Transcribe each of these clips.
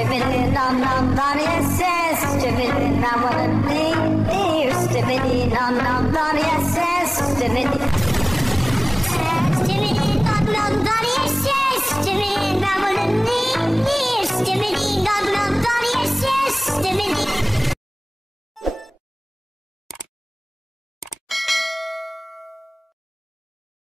Stupidity nom nom Donny SS Stupidity nom what a name dear Stupidity nom nom Donny SS Stupidity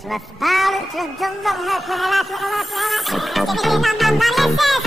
Das was alles zum zum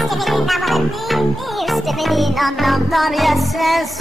zum Stupidity nom nom Donny SS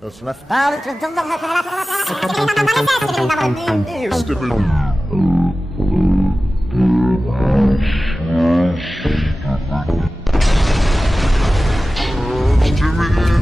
Stupidity Stupidity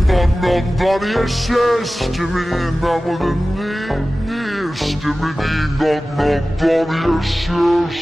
nom nom Donny SS Stupidity nom what a name dear Stupidity nom nom Donny SS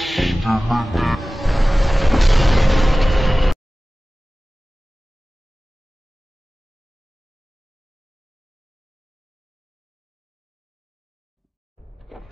Das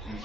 Stupid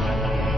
nom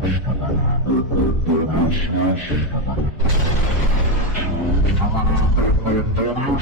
yes yes,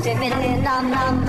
Skibidi nom nom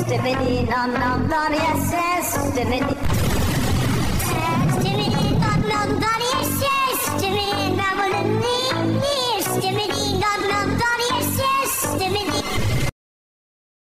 Skibidi nom nom dans yes yes, Skibidi. Es left out to dum